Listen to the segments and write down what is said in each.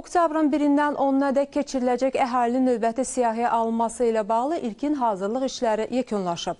Oktyabrın 1-dən 10-na dək keçiriləcək əhalinin növbəti siyahıya alınması ilə bağlı ilkin hazırlıq işləri yekunlaşıb.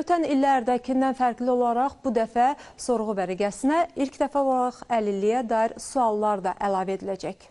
Ötən illərdəkindən fərqli olaraq bu dəfə sorğu vərəqəsinə ilk dəfə olaraq əlilliyə dair suallar da əlavə ediləcək.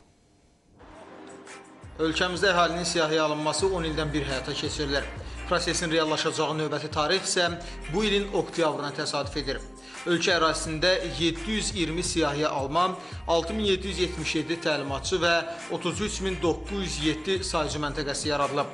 Ölkəmizdə əhalinin siyahıya alınması 10 ildən bir həyata keçirilir. Prosesin reallaşacağı növbəti tarix isə bu ilin oktyabrına təsadüf edir. Ölkə ərazisində 720 siyahıya alma, 6777 təlimatçı və 33907 saycı məntəqəsi yaradılıb.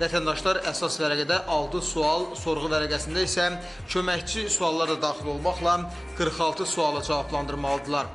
Vətəndaşlar əsas vərəqədə 6 sual, sorğu vərəqəsində isə köməkçi suallar da daxil olmaqla 46 sualı cavablandırmalıdırlar.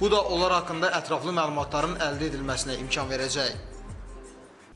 Bu da onlar haqqında ətraflı məlumatların əldə edilməsinə imkan verəcək.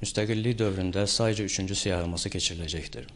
Müstəqillik dövründə sayca üçüncü siyahılması keçiriləcəkdir.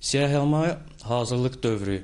Siyahılma hazırlıq dövrü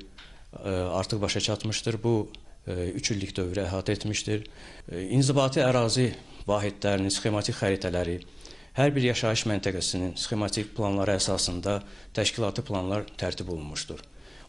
e, artıq başa çatmışdır. Bu 3 illik dövrü əhatə etmişdir. E, İnzibati ərazi vahidlərinin sxematik xəritələri, hər bir yaşayış məntəqəsinin sxematik planları əsasında təşkilati planlar tərtib olunmuşdur.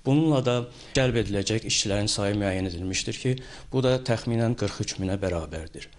Bununla da cəlb ediləcək işçilərin sayı müəyyən edilmişdir ki, bu da təxminən 43 minə bərabərdir.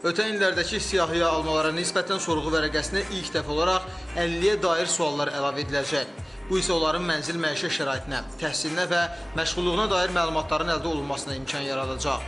Ötən illərdəki siyahıya almalara nisbətən sorğu vərəqəsinə ilk dəfə olaraq 50-yə dair suallar əlavə ediləcək. Bu isə onların mənzil məişət şəraitinə, təhsilinə və məşğulluğuna dair məlumatların əldə olunmasına imkan yaradacaq.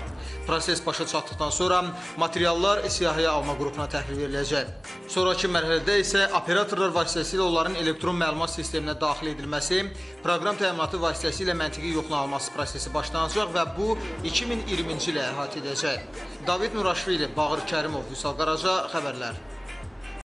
Proses başa çatdıqdan sonra materiallar siyahıya alma qrupuna təhvil veriləcək. Sonrakı mərhələdə isə operatorlar vasitəsilə onların elektron məlumat sisteminə daxil edilməsi, proqram təminatı vasitəsilə məntiqi yoxlanılması prosesi başlanacaq və bu 2020-ci ilə əhatə edəcək. David Nuraşvili, Bağır Kərimov, Vüsal Qaraca, xəbərlər.